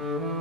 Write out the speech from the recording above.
Mm-hmm.